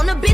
wanna be